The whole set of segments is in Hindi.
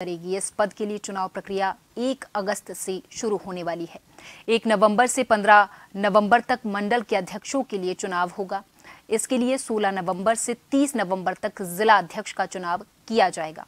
करेगी। इस पद के लिए चुनाव प्रक्रिया 1 अगस्त से शुरू होने वाली है। 1 नवंबर से 15 नवंबर तक मंडल के अध्यक्षों के लिए चुनाव होगा। इसके लिए 16 नवंबर से 30 नवंबर तक जिला अध्यक्ष का चुनाव किया जाएगा।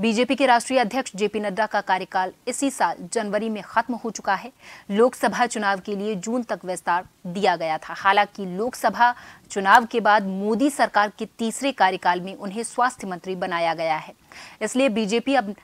बीजेपी के राष्ट्रीय अध्यक्ष जेपी नड्डा का कार्यकाल इसी साल जनवरी में खत्म हो चुका है। लोकसभा चुनाव के लिए जून तक विस्तार दिया गया था। हालाँकि लोकसभा चुनाव के बाद मोदी सरकार के तीसरे कार्यकाल में उन्हें स्वास्थ्य मंत्री बनाया गया है। इसलिए बीजेपी अब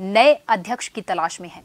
नए अध्यक्ष की तलाश में है।